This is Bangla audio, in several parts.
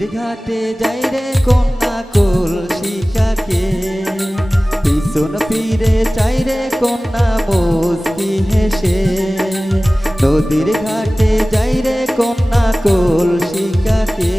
নদীর ঘাটে যাই রে কন্যা কোল শিকাকে পিছন ফিরে চাই রে কন্যা মুস্কি হেসে। নদীর ঘাটে যাই রে কন্যা কোল শিকাকে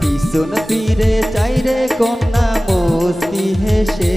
পিছন ফিরে চাই রে কন্যা মুস্কি হেসে।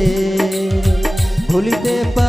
ভুলিতে পারি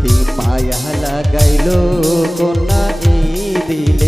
কি মায়া লাগাইল কন্যা এই দিলেতে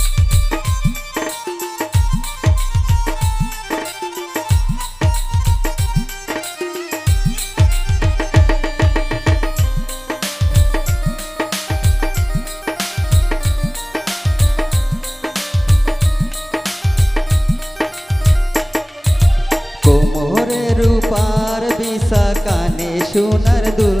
সোনার দুল,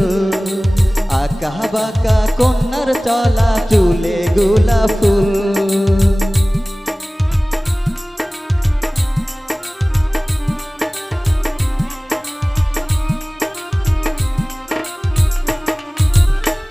আকা বাকা কন্যার চলা চুলে গোলা ফুল।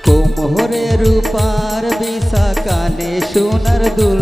কোমরে রূপার বিশা কানে সোনার দুল,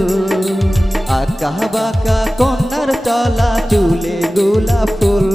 আকা বাকা কন্যার চলা চুলে গোলা ফুল।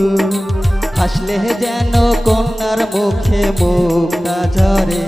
হাসলে যেন কন্যার মুখে মুখ না ঝরে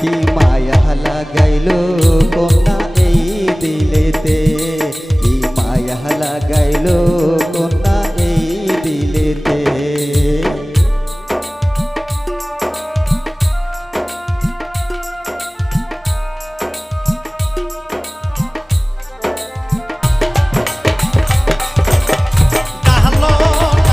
কি মায়া লাগাইল কন্যা?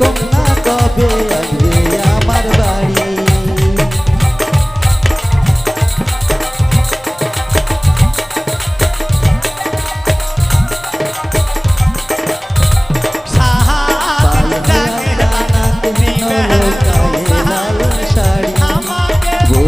কন্যা কবে আসবে আমার বাড়ি?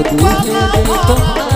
সাদিন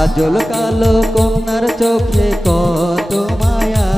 কাজল কালো কন্যার চোখে কত মায়া।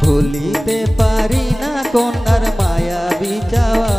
ভুলিতে পারি না কন্যার মায়া বিচাওয়া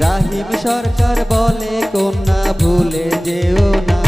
রাহিম সরকার বলে, কন্যা, ভুলে যেও না।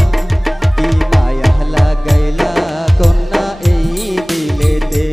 কি মায়া লাগাইলা কন্যা এই দিলেতে?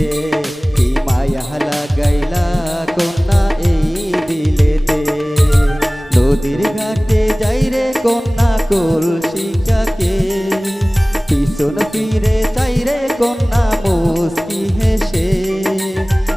কি মায়া লাগাইলা কন্যা এই দিলেতে? নদীর ঘাটে যাই রে কন্যা কলসিকাকে হেসে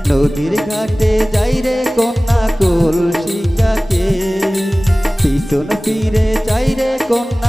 নদীর ঘাটে যাই রে কন্যা কলসিকাকে। পিছন ফিরে চাই রে কন্যা